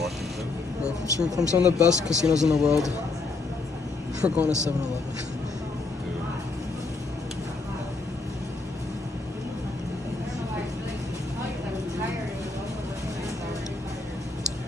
Washington. From, some of the best casinos in the world. We're going to 7 Eleven.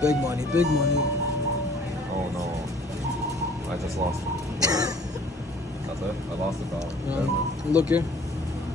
Big money, big money. Oh no. I just lost it. That's it? I lost the dollar. Um, look here.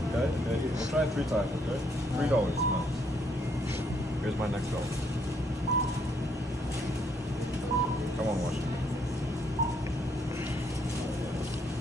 Okay, okay. We'll try it three times, okay? Three dollars. Here's my next dollar. Come on, Washington.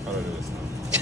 How do I do this now?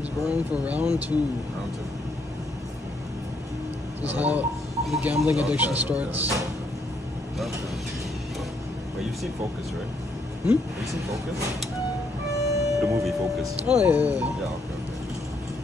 He's going for round two. Round two. This is how the gambling addiction Okay, starts. okay. Wait, you've seen Focus, right? Hmm? Have you seen Focus? The movie Focus. Oh, yeah, yeah, yeah. Yeah, okay, okay.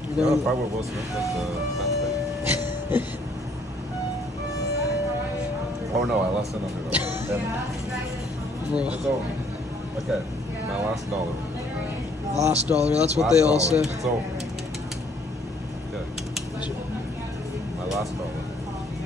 We're You know going- the part where Will Smith does the thing? oh no, I lost another dollar. It's. Okay, my last dollar. last dollar, that's what Last they all dollar. say. It's over. Okay. My last dollar.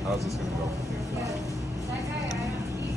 How's this gonna go?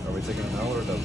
Are we taking an L or a W?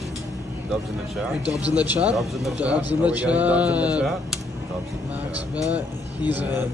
Dubs in the chat? Dubs in the chat. Dubs in the chat? Dubs in the getting Dubs in the chat. chat? Dubs in the Max chat. bet. He's Yeah. in.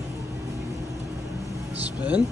Spin.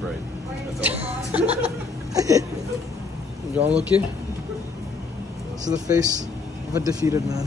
Great. That's all. John, look here. This is the face of a defeated man.